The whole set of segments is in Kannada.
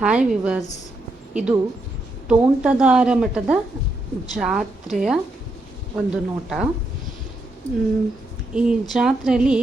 ಹಾಯ್ ವಿವರ್ಸ್ ಇದು ತೋಂಟದಾರ ಮಠದ ಜಾತ್ರೆಯ ಒಂದು ನೋಟ. ಈ ಜಾತ್ರೆಯಲ್ಲಿ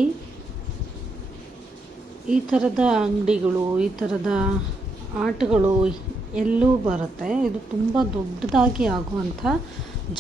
ಈ ಥರದ ಅಂಗಡಿಗಳು, ಈ ಥರದ ಆಟಗಳು ಎಲ್ಲೂ ಬರುತ್ತೆ. ಇದು ತುಂಬ ದೊಡ್ಡದಾಗಿ ಆಗುವಂಥ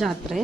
ಜಾತ್ರೆ.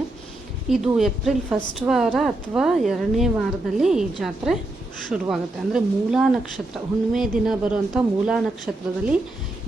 ಇದು ಏಪ್ರಿಲ್ ಫಸ್ಟ್ ವಾರ ಅಥವಾ ಎರಡನೇ ವಾರದಲ್ಲಿ ಈ ಜಾತ್ರೆ ಶುರುವಾಗುತ್ತೆ. ಅಂದರೆ ಮೂಲಾ ನಕ್ಷತ್ರ, ಹುಣ್ಣಿಮೆ ದಿನ ಬರುವಂಥ ಮೂಲಾ ನಕ್ಷತ್ರದಲ್ಲಿ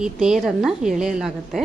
ಈ ತೇರನ್ನು ಎಳೆಯಲಾಗುತ್ತೆ.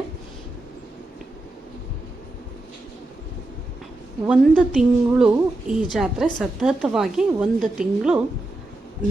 ಒಂದು ತಿಂಗಳು ಈ ಜಾತ್ರೆ ಸತತವಾಗಿ ಒಂದು ತಿಂಗಳು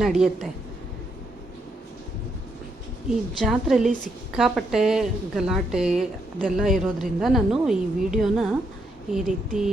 ನಡೆಯುತ್ತೆ. ಈ ಜಾತ್ರೆಯಲ್ಲಿ ಸಿಕ್ಕಾಪಟ್ಟೆ ಗಲಾಟೆ ಅದೆಲ್ಲ ಇರೋದ್ರಿಂದ ನಾನು ಈ ವಿಡಿಯೋನ ಈ ರೀತಿ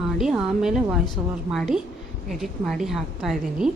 ಮಾಡಿ, ಆಮೇಲೆ ವಾಯ್ಸ್ ಓವರ್ ಮಾಡಿ ಎಡಿಟ್ ಮಾಡಿ ಹಾಕ್ತಾ ಇದ್ದೀನಿ.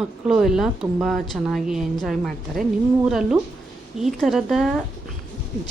ಮಕ್ಕಳು ಎಲ್ಲ ತುಂಬ ಚೆನ್ನಾಗಿ ಎಂಜಾಯ್ ಮಾಡ್ತಾರೆ. ನಿಮ್ಮೂರಲ್ಲೂ ಈ ಥರದ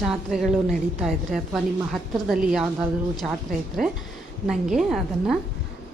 ಜಾತ್ರೆಗಳು ನಡೀತಾ ಇದ್ದರೆ ಅಥವಾ ನಿಮ್ಮ ಹತ್ತಿರದಲ್ಲಿ ಯಾವುದಾದ್ರೂ ಜಾತ್ರೆ ಇದ್ದರೆ ನನಗೆ ಅದನ್ನು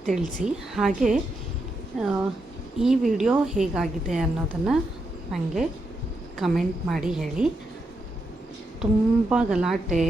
ತಿಳಿಸಿ. ಹಾಗೆ ಈ ವಿಡಿಯೋ ಹೇಗಾಗಿದೆ ಅನ್ನೋದನ್ನು ನನಗೆ ಕಮೆಂಟ್ ಮಾಡಿ ಹೇಳಿ. ತುಂಬ ಗಲಾಟೆ.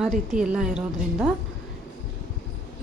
ಆ ರೀತಿ ಎಲ್ಲ ಇರೋದ್ರಿಂದ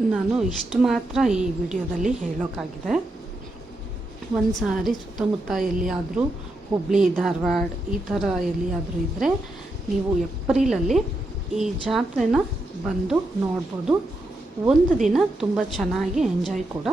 ನಾನು ಇಷ್ಟು ಮಾತ್ರ ಈ ವಿಡಿಯೋದಲ್ಲಿ ಹೇಳೋಕ್ಕಾಗಿದೆ ಒಂದು ಸಾರಿ ಸುತ್ತಮುತ್ತ ಎಲ್ಲಿಯಾದರೂ ಹುಬ್ಳಿ, ಧಾರವಾಡ ಈ ಥರ ಎಲ್ಲಿಯಾದರೂ ಇದ್ದರೆ ನೀವು ಏಪ್ರಿಲಲ್ಲಿ ಈ ಜಾತ್ರೆನ ಬಂದು ನೋಡ್ಬೋದು. ಒಂದು ದಿನ ತುಂಬ ಚೆನ್ನಾಗಿ ಎಂಜಾಯ್ ಕೂಡ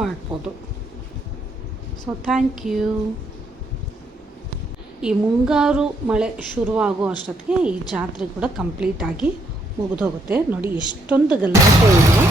ಮಾಡ್ಬೋದು. ಸೊ ಥ್ಯಾಂಕ್ ಯು ಈ ಮುಂಗಾರು ಮಳೆ ಶುರುವಾಗೋ ಅಷ್ಟೊತ್ತಿಗೆ ಈ ಜಾತ್ರೆ ಕೂಡ ಕಂಪ್ಲೀಟಾಗಿ ಮುಗಿದೋಗುತ್ತೆ ನೋಡಿ ಎಷ್ಟೊಂದು ಗಲಾಟೆ ಇದೆ.